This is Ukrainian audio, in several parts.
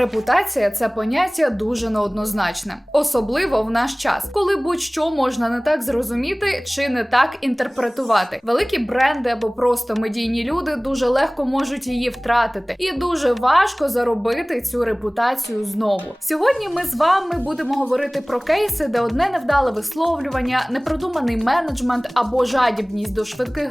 Репутація це поняття дуже неоднозначне, особливо в наш час, коли будь-що можна не так зрозуміти чи не так інтерпретувати. Великі бренди або просто медійні люди дуже легко можуть її втратити, і дуже важко заробити цю репутацію знову. Сьогодні ми з вами будемо говорити про кейси, де одне невдале висловлювання, непродуманий менеджмент або жадібність до швидких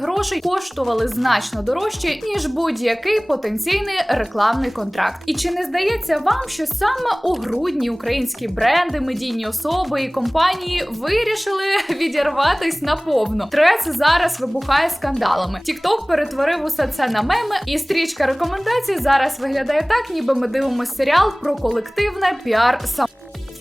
грошей коштували значно дорожче ніж будь-який потенційний рекламний контракт. І чи не здається вам, що саме у грудні українські бренди, медійні особи і компанії вирішили відірватись наповну? Трец зараз вибухає скандалами. Тікток перетворив усе це на меми, і стрічка рекомендацій зараз виглядає так, ніби ми дивимося серіал про колективне піар сам.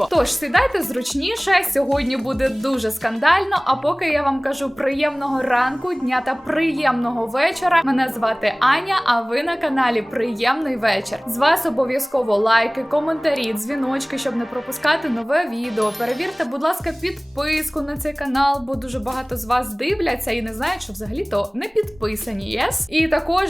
Тож сідайте зручніше. Сьогодні буде дуже скандально. А поки я вам кажу приємного ранку, дня та приємного вечора. Мене звати Аня. А ви на каналі Приємний вечір. З вас обов'язково лайки, коментарі, дзвіночки, щоб не пропускати нове відео. Перевірте, будь ласка, підписку на цей канал, бо дуже багато з вас дивляться і не знають, що взагалі то не підписані. Єс. І також,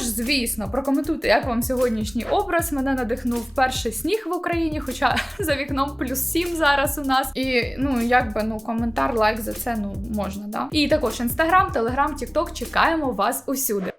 звісно, прокоментуйте, як вам сьогоднішній образ. Мене надихнув перший сніг в Україні, хоча за вікном плюс 7 зараз у нас. І ну якби ну коментар, лайк за це ну можна, да. І також інстаграм, телеграм, тікток. Чекаємо вас усюди.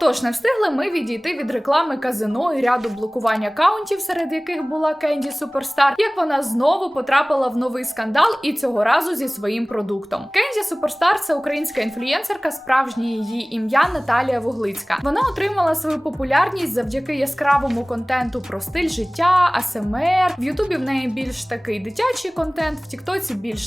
Тож не встигли ми відійти від реклами казино і ряду блокувань акаунтів, серед яких була Кенді Суперстар, як вона знову потрапила в новий скандал і цього разу зі своїм продуктом. Кенді Суперстар це українська інфлюєнсерка, справжнє її ім'я Наталія Вуглицька. Вона отримала свою популярність завдяки яскравому контенту про стиль життя, АСМР. В Ютубі в неї більш такий дитячий контент, в Тіктоці більш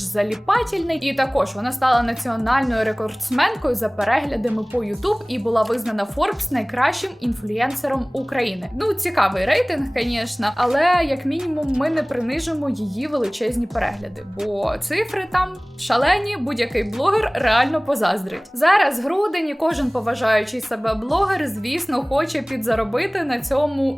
заліпательний. І також вона стала національною рекордсменкою за переглядами по Ютуб і була визнана Forbes найкращим інфлюенсером України. Ну, цікавий рейтинг, звісно, але як мінімум ми не принижимо її величезні перегляди, бо цифри там шалені, будь-який блогер реально позаздрить. Зараз грудень і кожен поважаючий себе блогер, звісно, хоче підзаробити на цьому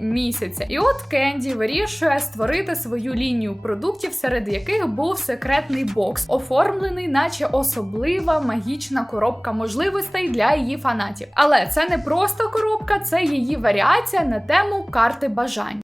місяці. І от Кенді вирішує створити свою лінію продуктів, серед яких був секретний бокс, оформлений, наче особлива магічна коробка можливостей для її фанатів. Але це не просто коробка, це її варіація на тему карти бажань.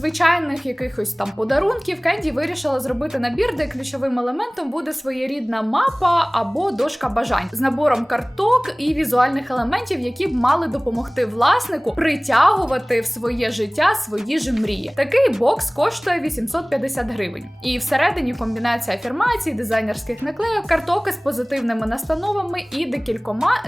Звичайних якихось там подарунків, Кенді вирішила зробити набір, де ключовим елементом буде своєрідна мапа або дошка бажань з набором карток і візуальних елементів, які б мали допомогти власнику притягувати в своє життя свої ж мрії. Такий бокс коштує 850 гривень, і всередині комбінація афірмацій, дизайнерських наклейок, картоки з позитивними настановами і декількома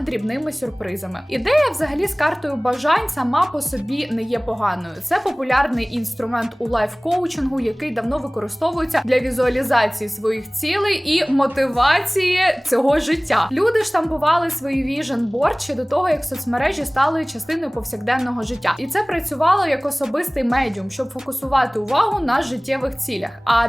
дрібними сюрпризами. Ідея взагалі з картою бажань сама по собі не є поганою. Це популярний інструмент у лайф-коучингу, який давно використовується для візуалізації своїх цілей і мотивації цього життя. Люди штампували свої віжен борд ще до того, як соцмережі стали частиною повсякденного життя, і це працювало як особистий медіум, щоб фокусувати увагу на життєвих цілях. А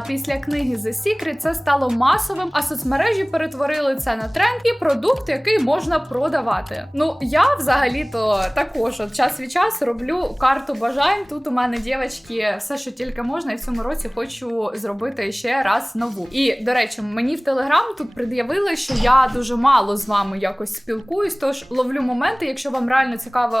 після книги The Secret це стало масовим, а соцмережі перетворили це на тренд і продукт, який можна продавати. Ну я взагалі-то також от час від часу роблю карту бажань. Тут у мене дівчатки все, що тільки можна, і в цьому році хочу зробити ще раз нову. І до речі, мені в телеграм тут пред'явили, що я дуже мало з вами якось спілкуюсь. Тож ловлю моменти. Якщо вам реально цікаве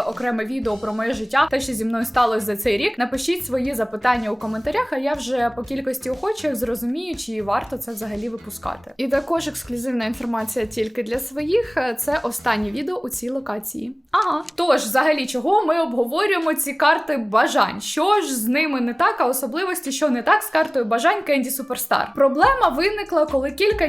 окреме відео про моє життя, те, що зі мною сталося за цей рік, напишіть свої запитання у коментарях. А я вже по кількості охочих зрозумію, чи варто це взагалі випускати. І також ексклюзивна інформація тільки для своїх. Це останнє відео у цій локації. Ага, тож, взагалі, чого ми обговорюємо ці карти бажань? Що ж з ними не так, а особливості, що не так з картою бажань Candy Superstar? Проблема виникла, коли кілька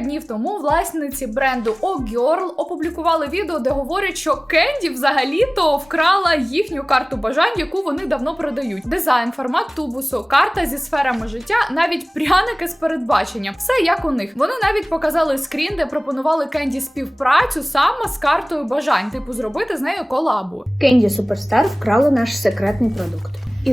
днів тому власниці бренду O Girl опублікували відео, де говорять, що Кенді взагалі-то вкрала їхню карту бажань, яку вони давно продають. Дизайн, формат тубусу, карта зі сферами життя, навіть пряники з передбаченням. Все як у них. Вони навіть показали скрін, де пропонували Кенді співпрацю саме з картою бажань, типу зробити з нею колабу. Кенді Суперстар вкрала наш секретний продукт. І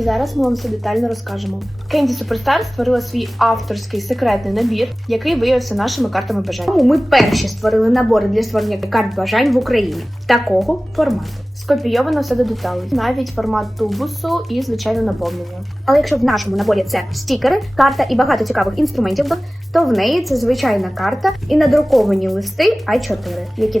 зараз ми вам все детально розкажемо. Кенді Суперстар створила свій авторський секретний набір, який виявився нашими картами бажань. Тому ми перші створили набори для створення карт бажань в Україні такого формату. Скопійовано все до деталей, навіть формат тубусу і звичайно наповнення. Але якщо в нашому наборі це стікери, карта і багато цікавих інструментів, то в неї це звичайна карта і надруковані листи А4, які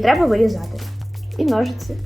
треба вирізати. І ножиці.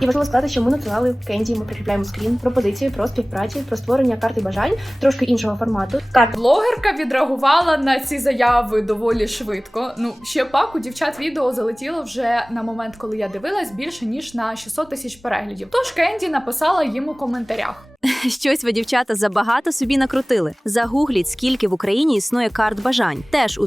І важливо сказати, що ми надсилали Кенді, ми прикріпляємо скрін, пропозиції про співпраці, про створення карти бажань трошки іншого формату. Карт Блогерка відреагувала на ці заяви доволі швидко. Ну, ще пак у дівчат відео залетіло вже на момент, коли я дивилась, більше ніж на 600 тисяч переглядів. Тож Кенді написала їм у коментарях. Щось ви, дівчата, забагато собі накрутили. Загугліть, скільки в Україні існує карт бажань, теж у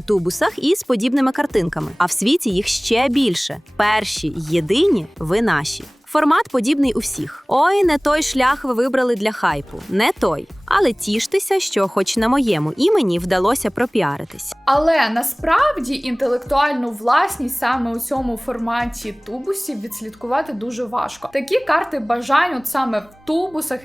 тубусах і з подібними картинками. А в світі їх ще більше. Перші, єдині, ви наші. Формат подібний у всіх. Ой, не той шлях ви вибрали для хайпу, не той. Але тіштеся, що, хоч на моєму імені, вдалося пропіаритись. Але насправді інтелектуальну власність саме у цьому форматі тубусів відслідкувати дуже важко. Такі карти бажань, от саме в тубусах,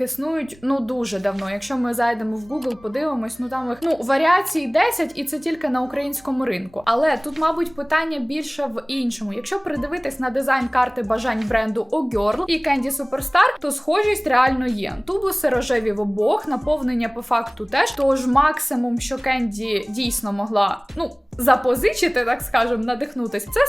існують ну дуже давно. Якщо ми зайдемо в Google, подивимось, ну там їх ну варіацій 10, і це тільки на українському ринку. Але тут, мабуть, питання більше в іншому. Якщо придивитись на дизайн карти бажань бренду O'Girl і Candy Superstar, то схожість реально є. Тубуси рожеві в обох, наповнення по факту теж. Тож максимум, що Кенді дійсно могла, ну. Запозичити, так скажемо, надихнутись, це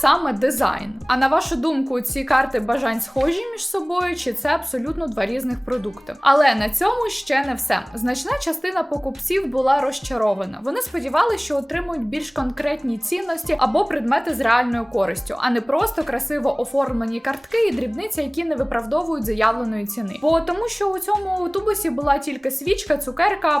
саме дизайн. А на вашу думку, ці карти бажань схожі між собою, чи це абсолютно два різних продукти? Але на цьому ще не все. Значна частина покупців була розчарована. Вони сподівалися, що отримують більш конкретні цінності або предмети з реальною користю, а не просто красиво оформлені картки і дрібниці, які не виправдовують заявленої ціни. Бо тому, що у цьому тубусі була тільки свічка, цукерка,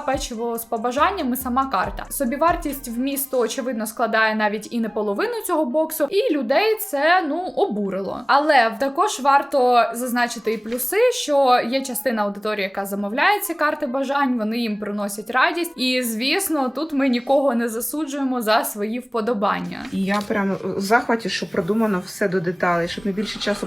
печиво з побажаннями, сама карта. Собівартість в місто, очевидно, складає навіть і не половину цього боксу, і людей це ну обурило. Але також варто зазначити і плюси, що є частина аудиторії, яка замовляє ці карти бажань, вони їм приносять радість. І звісно, тут ми нікого не засуджуємо за свої вподобання. І я прямо в захваті, що продумано все до деталей, щоб ми більше часу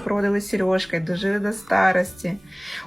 проводили з Сережкою, дожили до старості.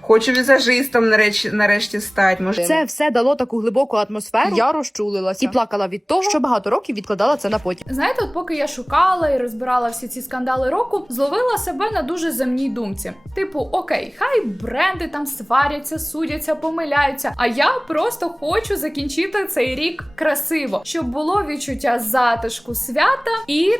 Хочу візажистом нарешті, нарешті стати. Може, Це все дало таку глибоку атмосферу. Я розчулилася і плакала від того, що багато років відкладала це на потім. Знаєте, от поки я шукала і розбирала всі ці скандали року, зловила себе на дуже земній думці. Типу, окей, хай бренди там сваряться, судяться, помиляються. А я просто хочу закінчити цей рік красиво, щоб було відчуття затишку свята і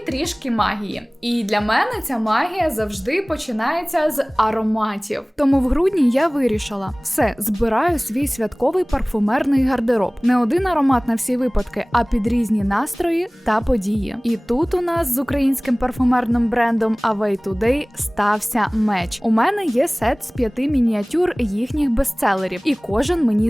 трішки магії. І для мене ця магія завжди починається з ароматів. Тому в грудні я вирішила: все, збираю свій святковий парфумерний гардероб. Не один аромат на всі випадки, а під різні настрої та події. І тут у нас з українським парфумерним брендом Away Today стався меч. У мене є сет з п'яти мініатюр їхніх бестселерів, і кожен мені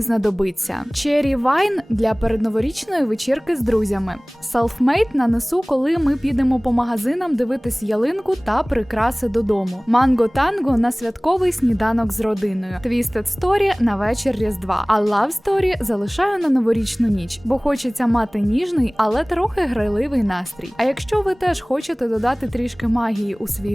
знадобиться. Cherry Wine для передноворічної вечірки з друзями. Selfmade нанесу, коли ми підемо по магазинам дивитись ялинку та прикраси додому. Mango Tango на святковий сніданок з родиною. Twisted Story на вечір Різдва. А Love Story залишаю на новорічну ніч, бо хочеться мати ніжний, але трохи грайливий настрій. А якщо ви теж хочете додати трішки магії у свій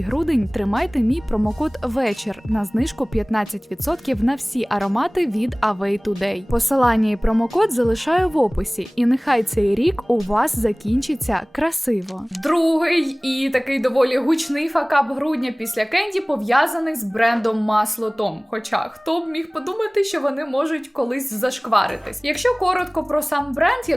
грудень, тримайте мій промокод вечір на знижку 15% на всі аромати від Away Today. Посилання і промокод залишаю в описі, і нехай цей рік у вас закінчиться красиво. Другий і такий доволі гучний факап грудня після Кенді пов'язаний з брендом Масло Том. Хоча хто б міг подумати, що вони можуть колись зашкваритись. Якщо коротко про сам бренд, я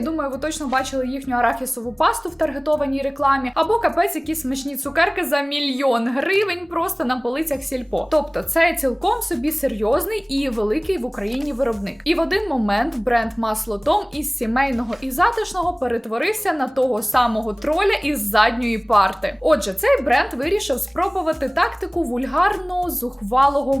думаю, ви точно бачили їхню арахісову пасту в таргетованій рекламі, або капець якісь смачні цукерки за мільйон гривень просто на полицях сільпо. Тобто, це цілком собі серйозний і великий в Україні виробник. І в один момент бренд Масло Том із сімейного і затишного перетворився на того самого троля із задньої парти. Отже, цей бренд вирішив спробувати тактику вульгарного зухвалого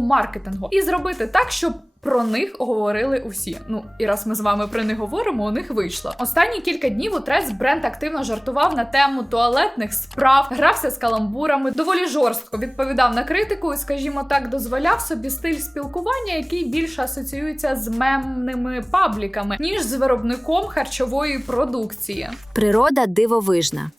маркетингу і зробити так, щоб. Про них говорили усі. Ну і раз ми з вами про них говоримо, у них вийшло. Останні кілька днів у Трес бренд активно жартував на тему туалетних справ, грався з каламбурами, доволі жорстко відповідав на критику і, скажімо так, дозволяв собі стиль спілкування, який більше асоціюється з мемними пабліками, ніж з виробником харчової продукції. Природа дивовижна.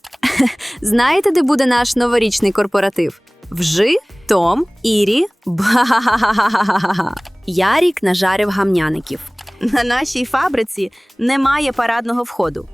Знаєте, де буде наш новорічний корпоратив? Вжи, Том, Ірі, ба. Ярік нажарив гамняників. На нашій фабриці немає парадного входу.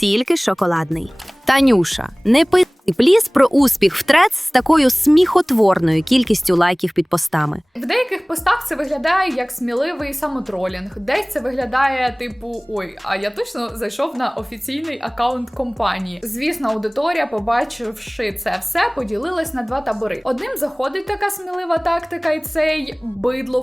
Тільки шоколадний. Танюша, не пи пліс про успіх в трец з такою сміхотворною кількістю лайків під постами. В деяких постах це виглядає як сміливий самотролінг, десь це виглядає типу: ой, а я точно зайшов на офіційний аккаунт компанії. Звісно, аудиторія, побачивши це все, поділилась на два табори. Одним заходить така смілива тактика, і цей бидло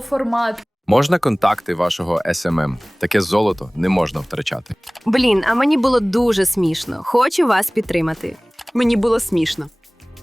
формат. Можна контакти вашого SMM? Таке золото не можна втрачати. Блін, а мені було дуже смішно. Хочу вас підтримати. Мені було смішно.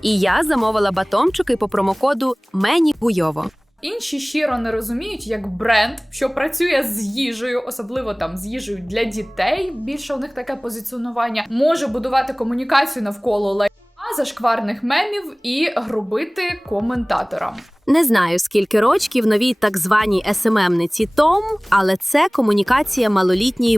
І я замовила батончики по промокоду Мені Гуйово. Інші щиро не розуміють, як бренд, що працює з їжею, особливо там з їжею для дітей. Більше у них таке позиціонування може будувати комунікацію навколо лайна, зашкварних мемів і грубити коментаторам. Не знаю, скільки рочків новій так званій СММниці Том, але це комунікація малолітньої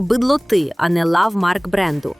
бидлоти, а не лав марк бренду.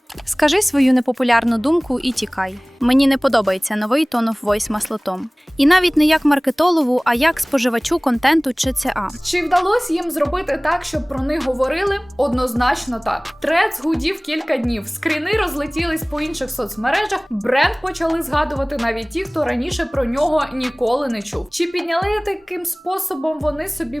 Скажи свою непопулярну думку і тікай. Мені не подобається новий тон of voice маслотом. І навіть не як маркетологу, а як споживачу контенту чи ЦА. Чи вдалося їм зробити так, щоб про них говорили? Однозначно так. Трец гудів кілька днів, скріни розлетілись по інших соцмережах. Бренд почали згадувати навіть ті, хто раніше про нього ніколи не чув. Чи підняли таким способом вони собі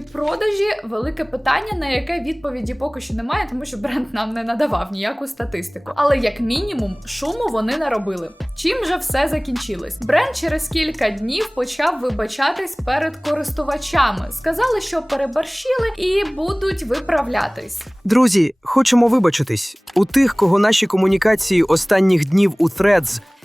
продажі? Велике питання, на яке відповіді поки що немає, тому що бренд нам не надавав ніяку статистику. Але як мінімум шуму вони наробили. Чим же все закінчилось? Бренд через кілька днів почав вибачатись перед користувачами. Сказали, що переборщили і будуть виправлятись. Друзі, хочемо вибачитись. У тих, кого наші комунікації останніх днів у Threads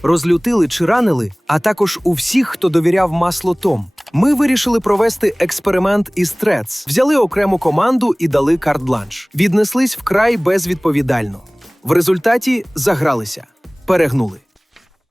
розлютили чи ранили, а також у всіх, хто довіряв масло Том. Ми вирішили провести експеримент із Threads. Взяли окрему команду і дали карт-бланш. Віднеслись вкрай безвідповідально. В результаті загралися, перегнули.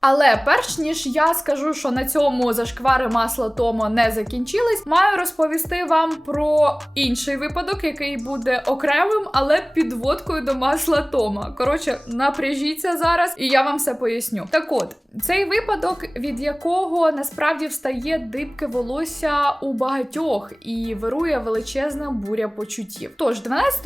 Але перш ніж я скажу, що на цьому зашквари масла Томо не закінчились, маю розповісти вам про інший випадок, який буде окремим, але підводкою до масла Тома. Коротше, напряжіться зараз, і я вам все поясню. Так от. Цей випадок, від якого насправді встає дибке волосся у багатьох і вирує величезна буря почуттів. Тож, 12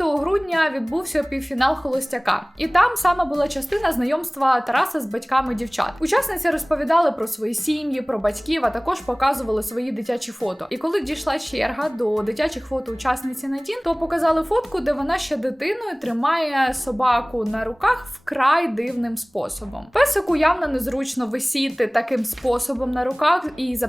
грудня відбувся півфінал холостяка, і там саме була частина знайомства Тараса з батьками дівчат. Учасниці розповідали про свої сім'ї, про батьків, а також показували свої дитячі фото. І коли дійшла черга до дитячих фото учасниці Надін, то показали фотку, де вона ще дитиною тримає собаку на руках вкрай дивним способом. Песику явно незручно висіти таким способом на руках, і за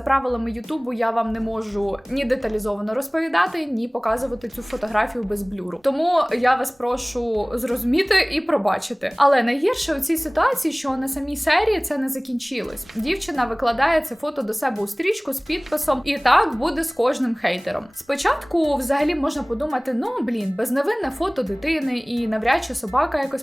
правилами Ютубу я вам не можу ні деталізовано розповідати, ні показувати цю фотографію без блюру. Тому я вас прошу зрозуміти і пробачити. Але найгірше у цій ситуації, що на самій серії це не закінчилось. Дівчина викладає це фото до себе у стрічку з підписом, і так буде з кожним хейтером. Спочатку, взагалі, можна подумати: ну блін, безневинне фото дитини, і навряд чи собака якось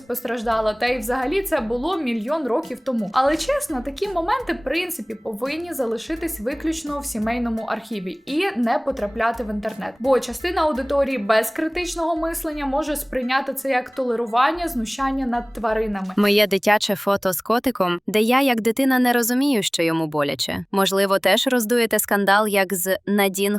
постраждала. Та й взагалі це було мільйон років тому. Але чесно, такі моменти, в принципі, повинні залишитись виключно в сімейному архіві і не потрапляти в інтернет. Бо частина аудиторії без критичного мислення може сприйняти це як толерування, знущання над тваринами. Моє дитяче фото з котиком, де я як дитина не розумію, що йому боляче. Можливо, теж роздуєте скандал, як з Надін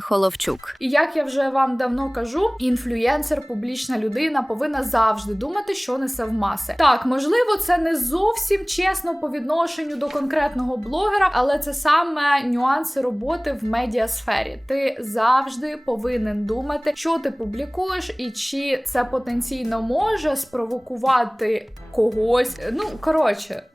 Холовчук. І як я вже вам давно кажу, інфлюєнсер, публічна людина повинна завжди думати, що несе в маси. Так, можливо, це не зовсім чесно по відношенню до конкретного блогера, але це саме нюанси роботи в медіасфері. Ти завжди повинен думати, що ти публікуєш, і чи це потенційно може спровокувати когось. Ну коротше,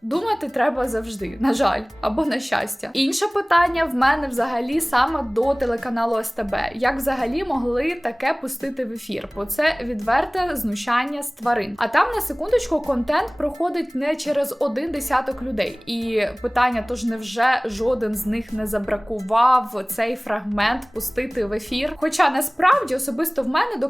думати треба завжди, на жаль, або на щастя. Інше питання в мене взагалі саме до телеканалу СТБ. Як взагалі могли таке пустити в ефір? Бо це відверте знущання з тварин. А там на секундочку контент проходить не через один десяток людей. І питання: тож невже жоден з них не забракував цей фрагмент пустити в ефір? Хоча насправді особисто в мене до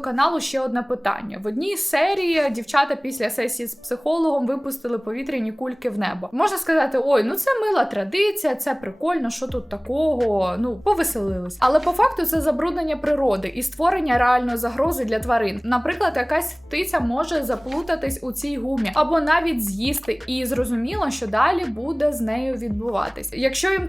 каналу ще одне питання: в одній серії дівчата після сесії з психологом випустили повітряні кульки в небо. Можна сказати, ой, ну це мила традиція, це прикольно, що тут такого. Ну повеселились. Але по факту це забруднення природи і створення реальної загрози для тварин. Наприклад, якась птиця може заплутатись у цій гумі або навіть з'їсти, і зрозуміло, що далі буде з нею відбуватись. Якщо їм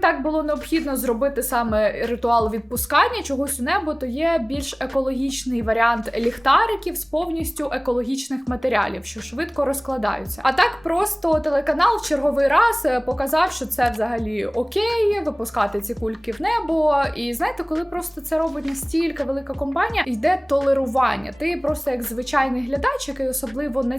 так було необхідно зробити саме ритуал відпускання чогось у небо, то є більш екологічний варіант ліхтариків з повністю екологічних матеріалів, що швидко розкладають. Розлітаються. А так просто телеканал в черговий раз е, показав, що це взагалі окей, випускати ці кульки в небо. І знаєте, коли просто це робить настільки велика компанія, йде толерування. Ти просто як звичайний глядач, який особливо не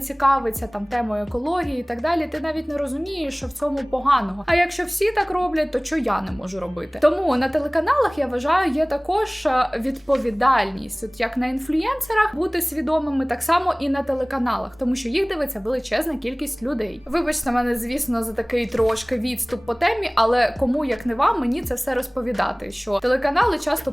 цікавиться там темою екології і так далі. Ти навіть не розумієш, що в цьому поганого. А якщо всі так роблять, то що я не можу робити? Тому на телеканалах я вважаю, є також е, відповідальність, от як на інфлюєнсерах бути свідомими, так само і на телеканалах, тому що їх дивиться величезна кількість людей. Вибачте мене, звісно, за такий трошки відступ по темі, але кому як не вам мені це все розповідати, що телеканали часто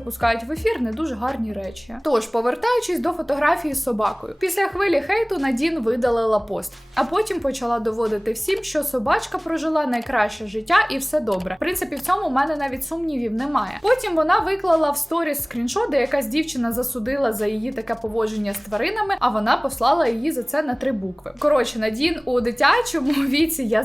пускають в ефір не дуже гарні речі. Тож, повертаючись до фотографії з собакою, після хвилі хейту Надін видалила пост, а потім почала доводити всім, що собачка прожила найкраще життя і все добре. В принципі, в цьому в мене навіть сумнівів немає. Потім вона виклала в сторіс скріншот, де якась дівчина засудила за її таке поводження з тваринами, а вона послала її за це на три букви. Коротше, Надін у дитячому віці я,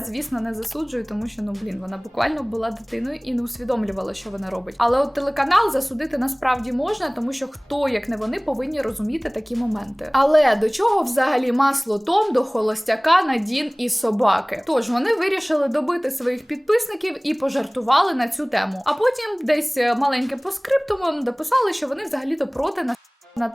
звісно, не засуджую, тому що ну блін, вона буквально була дитиною і не усвідомлювала, що вона робить. Але от телеканал засудити насправді можна, тому що хто як не вони повинні розуміти такі моменти. Але до чого взагалі масло том до холостяка Надін і собаки? Тож вони вирішили добити своїх підписників і пожартували на цю тему. А потім десь е, маленьким по скриптумам дописали, що вони взагалі-то проти на над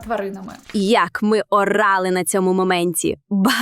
тваринами. Як ми орали на цьому моменті. Ба!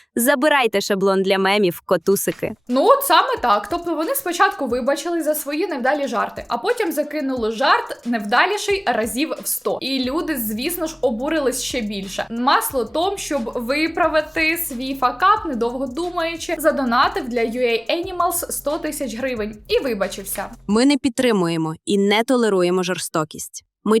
Забирайте шаблон для мемів, котусики. Ну, от саме так. Тобто вони спочатку вибачили за свої невдалі жарти, а потім закинули жарт невдаліший разів в 100. І люди, звісно ж, обурились ще більше. Масло том, щоб виправити свій факап, недовго думаючи, задонатив для UA Animals 100 тисяч гривень і вибачився. Ми не підтримуємо і не толеруємо жорстокість. Ми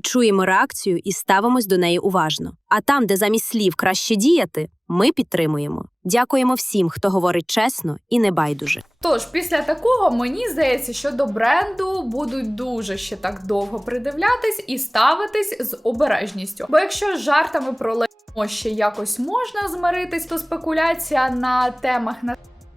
чуємо реакцію і ставимось до неї уважно. А там, де замість слів краще діяти, ми підтримуємо. Дякуємо всім, хто говорить чесно і не байдуже. Тож, після такого мені здається, що до бренду будуть дуже ще так довго придивлятись і ставитись з обережністю. Бо якщо з жартами про лайно ще якось можна змиритись, то спекуляція на темах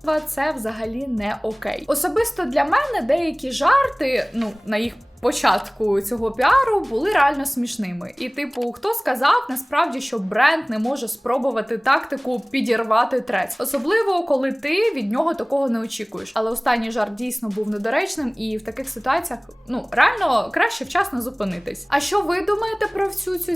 на це взагалі не окей. Особисто для мене деякі жарти, ну на їх початку цього піару були реально смішними. І, типу, хто сказав насправді, що бренд не може спробувати тактику підірвати трец, особливо коли ти від нього такого не очікуєш. Але останній жарт дійсно був недоречним, і в таких ситуаціях ну реально краще вчасно зупинитись. А що ви думаєте про всю цю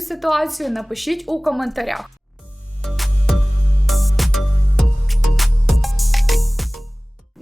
ситуацію? Напишіть у коментарях.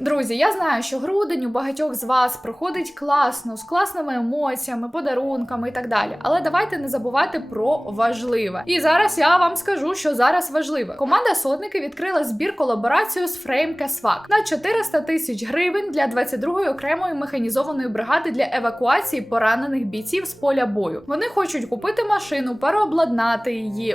Друзі, я знаю, що грудень у багатьох з вас проходить класно, з класними емоціями, подарунками і так далі. Але давайте не забувати про важливе. І зараз я вам скажу, що зараз важливе. Команда сотники відкрила збір колаборацію з Frame Casvac на 400 тисяч гривень для 22-ї окремої механізованої бригади для евакуації поранених бійців з поля бою. Вони хочуть купити машину, переобладнати її,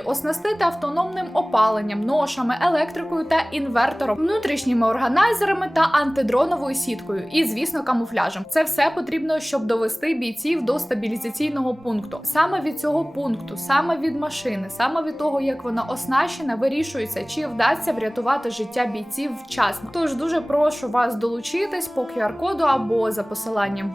оснастити автономним опаленням, ношами, електрикою та інвертором, внутрішніми органайзерами та антидроновою сіткою і, звісно, камуфляжем. Це все потрібно, щоб довести бійців до стабілізаційного пункту. Саме від цього пункту, саме від машини, саме від того, як вона оснащена, вирішується, чи вдасться врятувати життя бійців вчасно. Тож дуже прошу вас долучитись по QR-коду або за посиланням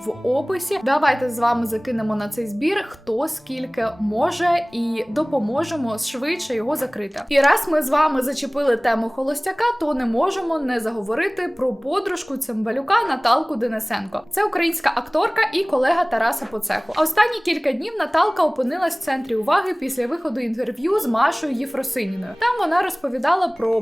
в описі. Давайте з вами закинемо на цей збір хто скільки може і допоможемо швидше його закрити. І раз ми з вами зачепили тему холостяка, то не можемо не заговорити про подружку Цимбалюка Наталку Денисенко. Це українська акторка і колега Тараса по цеху. А останні кілька днів Наталка опинилась в центрі уваги після виходу інтерв'ю з Машою Єфросиніною. Там вона розповідала про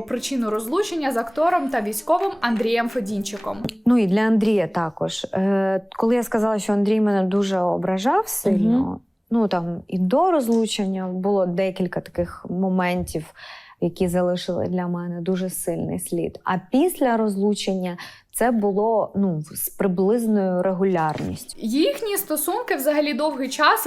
причину розлучення з актором та військовим Андрієм Федінчиком. Ну і для Андрія також. Е, коли я сказала, що Андрій мене дуже ображав сильно, ну там і до розлучення було декілька таких моментів, які залишили для мене дуже сильний слід. А після розлучення це було ну з приблизною регулярністю. Їхні стосунки взагалі довгий час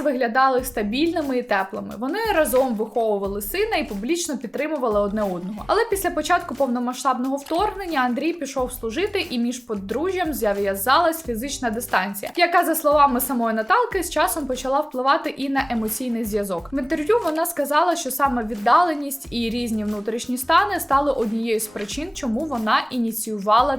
виглядали стабільними і теплими. Вони разом виховували сина і публічно підтримували одне одного. Але після початку повномасштабного вторгнення Андрій пішов служити, і між подружжям зав'язалась фізична дистанція, яка, за словами самої Наталки, з часом почала впливати і на емоційний зв'язок. В інтерв'ю вона сказала, що саме віддаленість і різні внутрішні стани стали однією з причин, чому вона ініціювала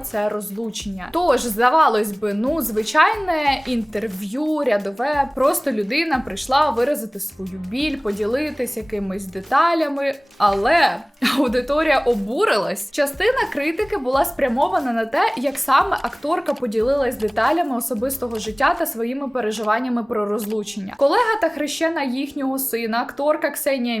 це розлучення. Розлучення. Тож, здавалось би, ну звичайне інтерв'ю, рядове, просто людина прийшла виразити свою біль, поділитись якимись деталями, але аудиторія обурилась. Частина критики була спрямована на те, як саме акторка поділилась деталями особистого життя та своїми переживаннями про розлучення. Колега та хрещена їхнього сина, акторка Ксенія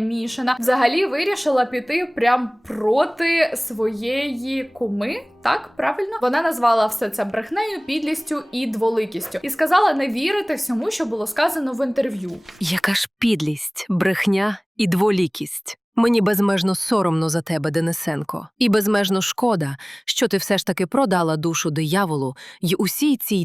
Мішина, взагалі вирішила піти прям проти своєї куми. Так, правильно, вона назвала все це брехнею, підлістю і дволикістю, і сказала не вірити всьому, що було сказано в інтерв'ю. Яка ж підлість, брехня і дволікість. Мені безмежно соромно за тебе, Денисенко, і безмежно шкода, що ти все ж таки продала душу дияволу й усій цій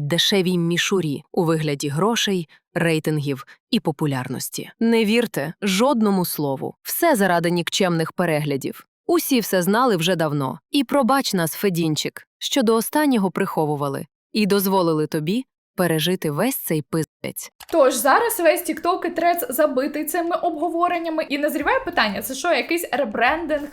дешевій мішурі у вигляді грошей, рейтингів і популярності. Не вірте жодному слову, все заради нікчемних переглядів. Усі все знали вже давно. І пробач нас, Федінчик, що до останнього приховували, і дозволили тобі пережити весь цей пиздець. Тож зараз весь TikTok і трец забитий цими обговореннями і назріває питання: це що, якийсь ребрендинг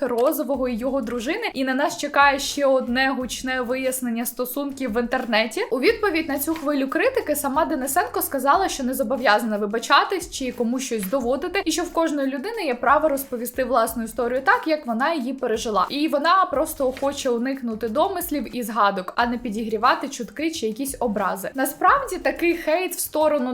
розового і його дружини? І на нас чекає ще одне гучне вияснення стосунків в інтернеті. У відповідь на цю хвилю критики сама Денисенко сказала, що не зобов'язана вибачатись чи комусь щось доводити, і що в кожної людини є право розповісти власну історію так, як вона її пережила. І вона просто хоче уникнути домислів і згадок, а не підігрівати чутки чи якісь образи. Насправді такий хейт в сторону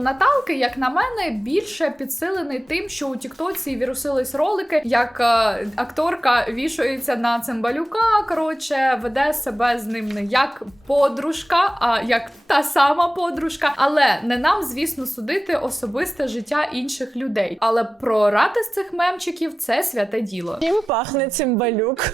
Наталки, як на мене, більше підсилений тим, що у Тіктоці вірусились ролики, як е, акторка вішується на цимбалюка. Коротше, веде себе з ним не як подружка, а як та сама подружка. Але не нам, звісно, судити особисте життя інших людей. Але прорати з цих мемчиків це святе діло. Чим пахне цимбалюк?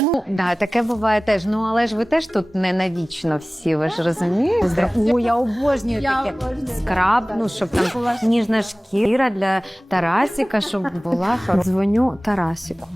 Ну, да, таке буває теж. Ну, але ж ви теж тут не навічно всі, ви ж розумієте? О, я обожнюю таке. Скраб, ну, щоб там ніжна шкіра для Тарасіка, щоб була. Дзвоню Тарасіку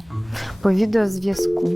по відеозв'язку.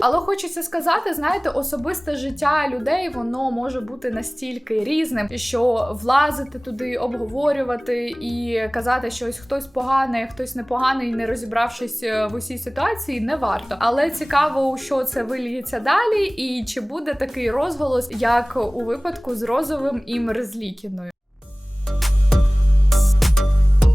Але хочеться сказати, знаєте, особисте життя людей воно може бути настільки різним, що влазити туди, обговорювати і казати, що ось хтось поганий, хтось непоганий, не розібравшись е, в усій ситуації, не варто. Але цікаво, у що це виліється далі, і чи буде такий розголос, як у випадку з розовим і мерзлікіною.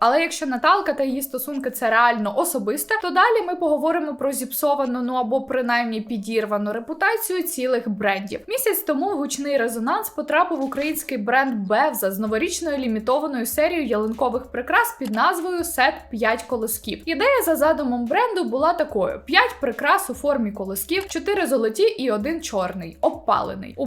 Але якщо Наталка та її стосунки це реально особисте, то далі ми поговоримо про зіпсовану, ну або принаймні підірвану репутацію цілих брендів. Місяць тому гучний резонанс потрапив український бренд Бевза з новорічною лімітованою серією ялинкових прикрас під назвою Сет 5 колосків. Ідея за задумом бренду була такою: 5 прикрас у формі колосків, 4 золоті і один чорний, обпалений. У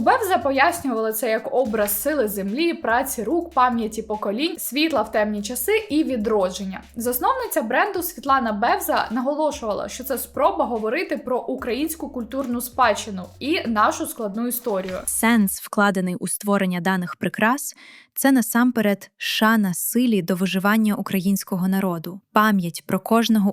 Бевза пояснювали це як образ сили землі, праці рук, пам'яті поколінь, світла в темні часи і відродження. Засновниця бренду Світлана Бевза наголошувала, що це спроба говорити про українську культурну спадщину і нашу складну історію. Сенс, вкладений у створення даних прикрас, це насамперед шана силі до виживання українського народу, пам'ять про кожного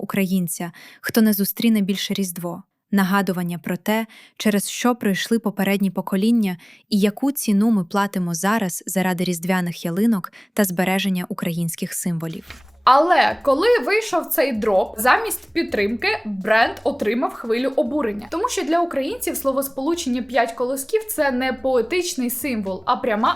українця, хто не зустріне більше Різдво, нагадування про те, через що пройшли попередні покоління і яку ціну ми платимо зараз заради різдвяних ялинок та збереження українських символів. Але коли вийшов цей дроп, замість підтримки бренд отримав хвилю обурення, тому що для українців словосполучення п'ять колосків це не поетичний символ, а пряма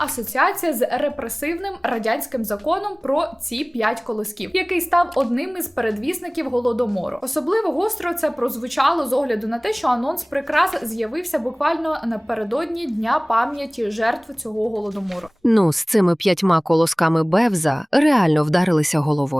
асоціація з репресивним радянським законом про ці п'ять колосків, який став одним із передвісників голодомору. Особливо гостро це прозвучало з огляду на те, що анонс прикрас з'явився буквально напередодні дня пам'яті жертв цього голодомору. Ну, з цими п'ятьма колосками Бевза реально вдарилися головою.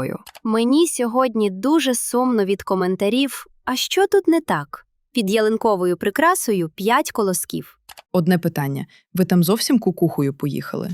Мені сьогодні дуже сумно від коментарів. А що тут не так? Під ялинковою прикрасою п'ять колосків. Одне питання: ви там зовсім кукухою поїхали?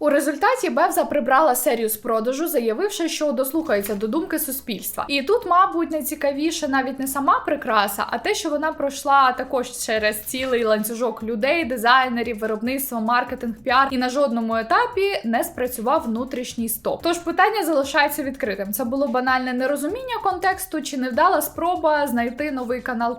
У результаті Бевза прибрала серію з продажу, заявивши, що дослухається до думки суспільства. І тут, мабуть, найцікавіше навіть не сама прикраса, а те, що вона пройшла також через цілий ланцюжок людей, дизайнерів, виробництво, маркетинг, піар, і на жодному етапі не спрацював внутрішній стоп. Тож питання залишається відкритим. Це було банальне нерозуміння контексту, чи невдала спроба знайти новий канал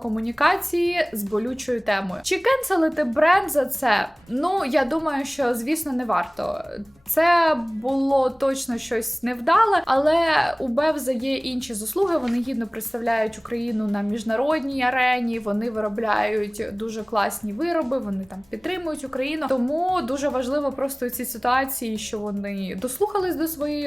комунікації з болючою темою. Чи кенселити бренд за це? Ну я думаю, що звісно не варто. Це було точно щось невдале, але у Бевза є інші заслуги. Вони гідно представляють Україну на міжнародній арені. Вони виробляють дуже класні вироби. Вони там підтримують Україну. Тому дуже важливо просто у цій ситуації, що вони дослухались до своєї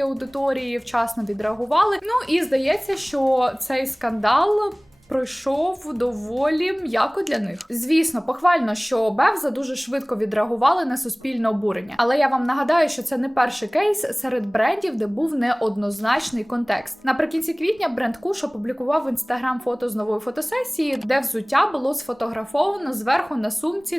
аудиторії, вчасно відреагували. Ну і здається, що цей скандал. Пройшов доволі м'яко для них. Звісно, похвально, що Бевза дуже швидко відреагували на суспільне обурення. Але я вам нагадаю, що це не перший кейс серед брендів, де був неоднозначний контекст. Наприкінці квітня бренд Куш опублікував в інстаграм фото з нової фотосесії, де взуття було сфотографовано зверху на сумці,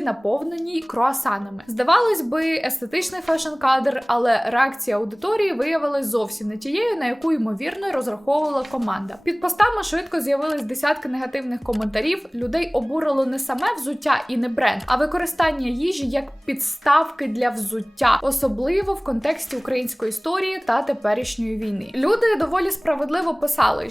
наповненій круасанами. Здавалось би, естетичний фешн-кадр, але реакція аудиторії виявилась зовсім не тією, на яку ймовірно розраховувала команда. Під постами швидко з'явились десятки негативних коментарів. Людей обурило не саме взуття і не бренд, а використання їжі як підставки для взуття, особливо в контексті української історії та теперішньої війни. Люди доволі справедливо писали,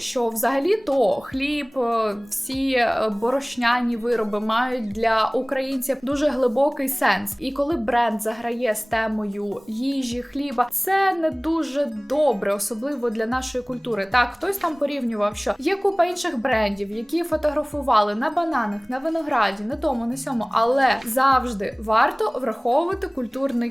що взагалі то хліб, е, всі е, борошняні вироби мають для українців дуже глибокий сенс. І коли бренд заграє з темою їжі, хліба, це не дуже добре, особливо для нашої культури. Так, хтось там порівнював, що є купа інших брендів, які фотографували на бананах, на винограді, на тому, на сьому, але завжди варто враховувати культурний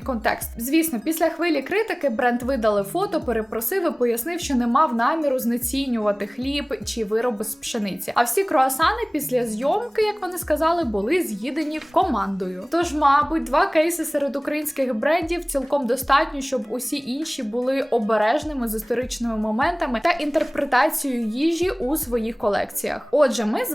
контекст. Звісно, після хвилі критики бренд видали фото, перепросив і пояснив, що не мав наміру знецінювати хліб чи вироби з пшениці. А всі круасани після зйомки, як вони сказали, були з'їдені командою. Тож, мабуть, два кейси серед українських брендів цілком достатньо, щоб усі інші були обережними з історичними моментами та інтерпретацією їжі у своїх колекціях. Отже, ми з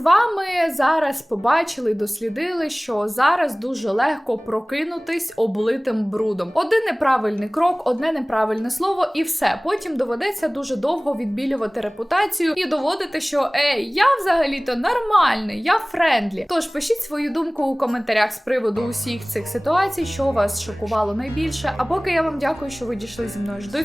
вами зараз побачили дослідили, що зараз дуже легко прокинутись облитим брудом. Один неправильний крок, одне неправильне слово, і все. Потім доведеться дуже довго відбілювати репутацію і доводити, що ей, я взагалі-то нормальний, я френдлі. Тож пишіть свою думку у коментарях з приводу усіх цих ситуацій, що вас шокувало найбільше. А поки я вам дякую, що ви дійшли зі мною ж до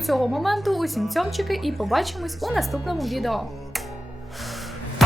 цього моменту. Усім цьомчики, і побачимось у наступному відео.